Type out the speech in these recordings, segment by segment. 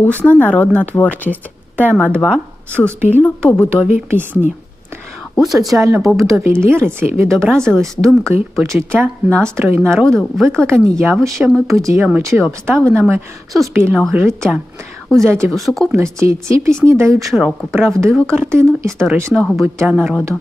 Усна народна творчість. Тема 2. Суспільно-побутові пісні. У соціально-побутовій ліриці відобразились думки, почуття, настрої народу, викликані явищами, подіями чи обставинами суспільного життя. Узяті в сукупності ці пісні дають широку, правдиву картину історичного буття народу.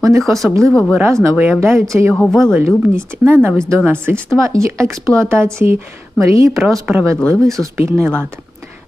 У них особливо виразно виявляються його волелюбність, ненависть до насильства й експлуатації, мрії про справедливий суспільний лад.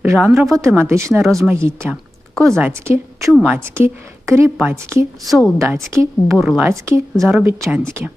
Жанрово-тематичне розмаїття козацькі, чумацькі, кріпацькі, солдатські, бурлацькі, заробітчанські.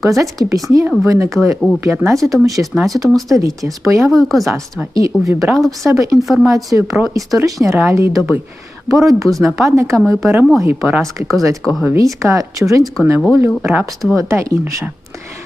Козацькі пісні виникли у 15-16 столітті з появою козацтва і увібрали в себе інформацію про історичні реалії доби, боротьбу з нападниками, перемоги й поразки козацького війська, чужинську неволю, рабство та інше.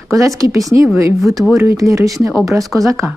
Козацькі пісні витворюють ліричний образ козака,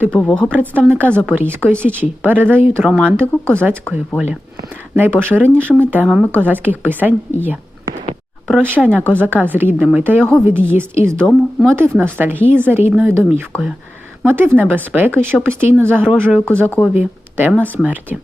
типового представника Запорізької січі, передають романтику козацької волі. Найпоширенішими темами козацьких писань є прощання козака з рідними та його від'їзд із дому, мотив ностальгії за рідною домівкою, мотив небезпеки, що постійно загрожує козакові, тема смерті.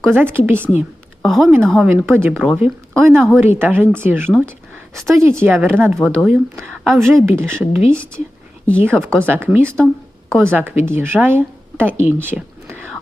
Козацькі пісні Гомін гомін по діброві, ой на горі та женці жнуть, стоїть явір над водою, а вже більше двісті, їхав козак містом, козак від'їжджає та інші.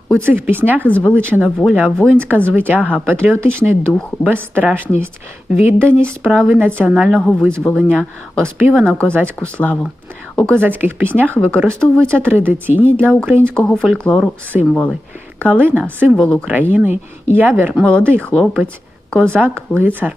У цих піснях звеличена воля, воїнська звитяга, патріотичний дух, безстрашність, відданість справи національного визволення, оспівана козацьку славу. У козацьких піснях використовуються традиційні для українського фольклору символи: калина символ України, явір молодий хлопець, козак, лицар,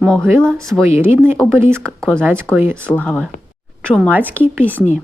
могила своєрідний обеліск козацької слави. Чумацькі пісні.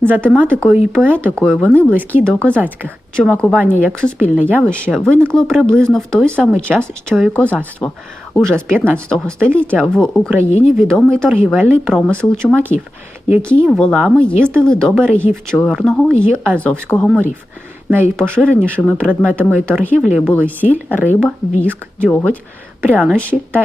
За тематикою і поетикою вони близькі до козацьких. Чумакування як суспільне явище виникло приблизно в той самий час, що й козацтво. Уже з 15 століття в Україні відомий торгівельний промисел чумаків, які волами їздили до берегів Чорного й Азовського морів. Найпоширенішими предметами торгівлі були сіль, риба, віск, дьоготь, прянощі та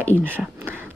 інше.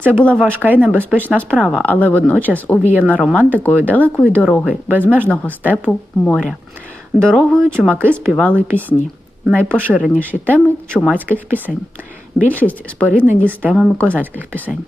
Це була важка і небезпечна справа, але водночас увіяна романтикою далекої дороги, безмежного степу, моря. Дорогою чумаки співали пісні. Найпоширеніші теми чумацьких пісень. Більшість споріднені з темами козацьких пісень.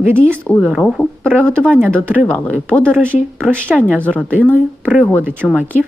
Від'їзд у дорогу, приготування до тривалої подорожі, прощання з родиною, пригоди чумаків,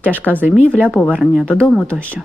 тяжка зимівля, повернення додому тощо.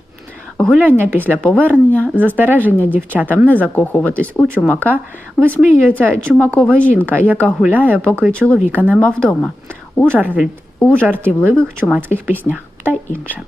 Гуляння після повернення, застереження дівчатам не закохуватись у чумака, висміюється чумакова жінка, яка гуляє, поки чоловіка нема вдома, у, жарт... у жартівливих чумацьких піснях та інше.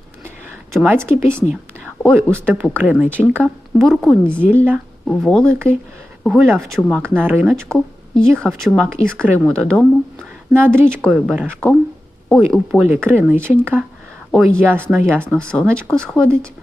Чумацькі пісні. Ой у степу криниченька, буркунь зілля, волики, гуляв чумак на риночку, їхав чумак із Криму додому, над річкою бережком, ой у полі криниченька, ой ясно, ясно сонечко сходить.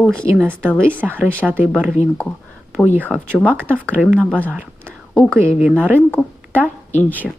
Ох, і не сталися хрещатий барвінку. Поїхав чумак та в Крим на базар. У Києві на ринку та інші.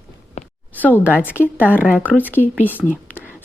Солдатські та рекрутські пісні.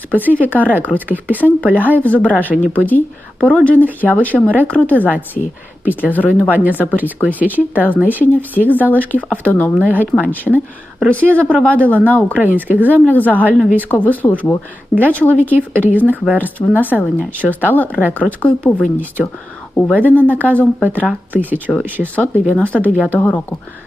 Специфіка рекрутських пісень полягає в зображенні подій, породжених явищами рекрутизації після зруйнування Запорізької січі та знищення всіх залишків автономної Гетьманщини. Росія запровадила на українських землях загальну військову службу для чоловіків різних верств населення, що стало рекрутською повинністю. Уведена наказом Петра 1699 року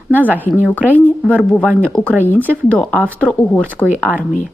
на західній Україні вербування українців до австро-угорської армії.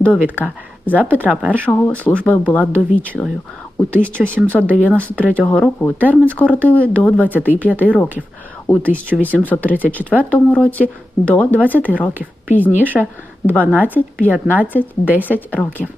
Довідка за Петра І служба була довічною. У 1793 року термін скоротили до 25 років, у 1834 році до 20 років, пізніше 12, 15, 10 років.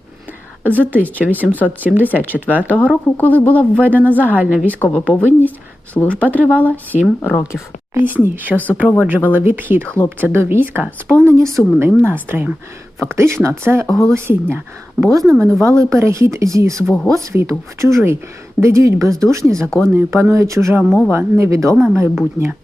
З 1874 року, коли була введена загальна військова повинність, служба тривала 7 років. Пісні, що супроводжували відхід хлопця до війська, сповнені сумним настроєм. Фактично, це голосіння, бо знаменували перехід зі свого світу в чужий, де діють бездушні закони, панує чужа мова, невідоме майбутнє.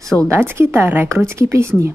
Солдатські та рекрутські пісні.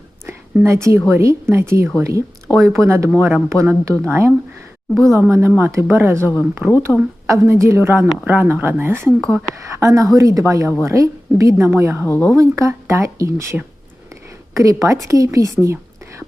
На тій горі, на тій горі, ой понад морем, понад Дунаєм. Била мене мати березовим прутом, а в неділю рано рано ранесенько, а на горі два явори, бідна моя головенька та інші. Кріпацькі пісні.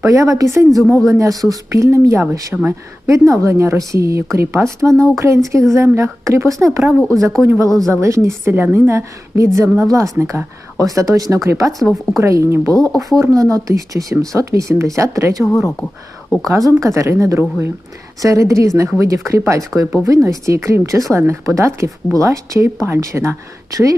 Поява пісень зумовлення суспільним явищами, відновлення Росією кріпацтва на українських землях, кріпосне право узаконювало залежність селянина від землевласника. Остаточно кріпацтво в Україні було оформлено 1783 року указом Катерини II. Серед різних видів кріпацької повинності, крім численних податків, була ще й панщина чи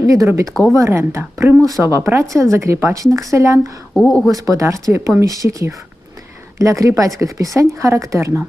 відробіткова рента, примусова праця закріпачених селян у господарстві поміщиків. Для кріпацьких пісень характерно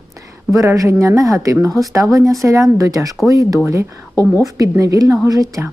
вираження негативного ставлення селян до тяжкої долі, умов підневільного життя,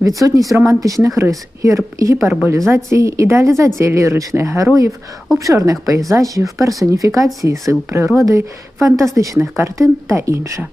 відсутність романтичних рис, гіперболізації, ідеалізації ліричних героїв, обширних пейзажів, персоніфікації сил природи, фантастичних картин та інше.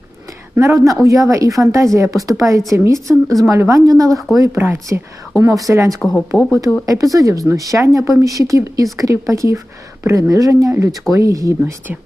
Народна уява і фантазія поступаються місцем змалюванню нелегкої праці, умов селянського побуту, епізодів знущання поміщиків із кріпаків, приниження людської гідності.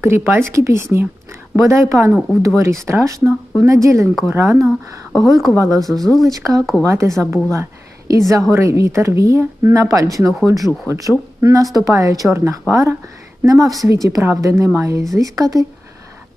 Кріпацькі пісні. Бодай пану у дворі страшно, в неділеньку рано, гойкувала зозулечка, кувати забула. Із-за гори вітер віє, на панщину ходжу, ходжу, наступає чорна хвара, нема в світі правди, немає зискати.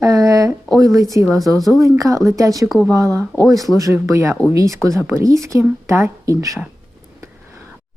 Е, ой, летіла зозуленька, летячи кувала, ой, служив би я у війську запорізьким та інше.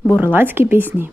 Бурлацькі пісні.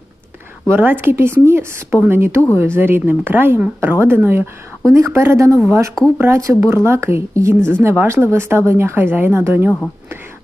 Бурлацькі пісні, сповнені тугою за рідним краєм, родиною. У них передано важку працю бурлаки і зневажливе ставлення хазяїна до нього.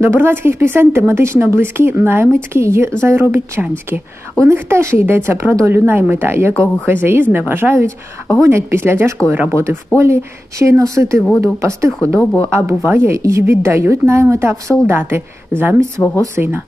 До бурлацьких пісень тематично близькі наймицькі й зайробітчанські. У них теж йдеться про долю наймита, якого хазяї зневажають, гонять після тяжкої роботи в полі, ще й носити воду, пасти худобу, а буває, й віддають наймита в солдати замість свого сина.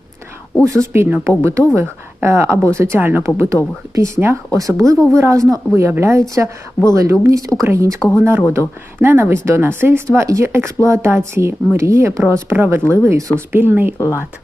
У суспільно-побутових е, або соціально-побутових піснях особливо виразно виявляється волелюбність українського народу, ненависть до насильства й експлуатації, мріє про справедливий суспільний лад.